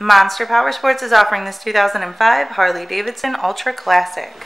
Monster Power Sports is offering this 2005 Harley Davidson Ultra Classic.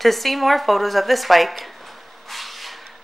To see more photos of this bike,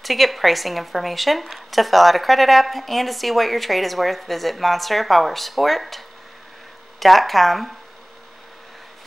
to get pricing information, to fill out a credit app, and to see what your trade is worth, visit monsterpowersport.com.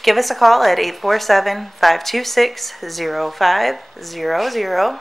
Give us a call at 847 526 0500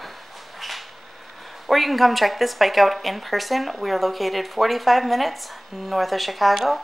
or you can come check this bike out in person. We are located 45 minutes north of Chicago,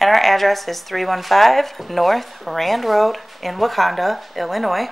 and our address is 315 North Rand Road in Wauconda, Illinois.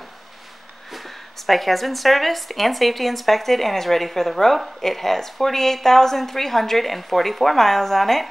Spike has been serviced and safety inspected and is ready for the road. It has 48,344 miles on it.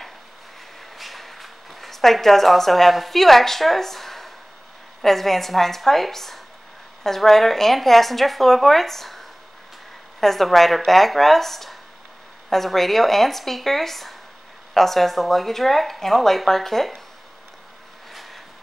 Spike does also have a few extras. It has Vance and Hines pipes, has rider and passenger floorboards, has the rider backrest, has a radio and speakers. It also has the luggage rack and a light bar kit.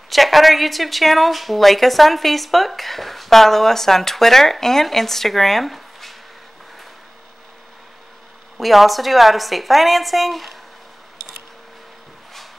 Check out our YouTube channel, like us on Facebook, follow us on Twitter and Instagram. We also do out-of-state financing,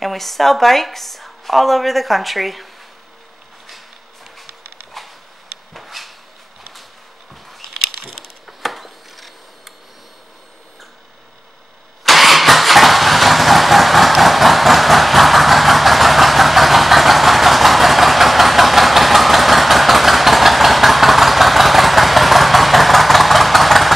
and we sell bikes all over the country.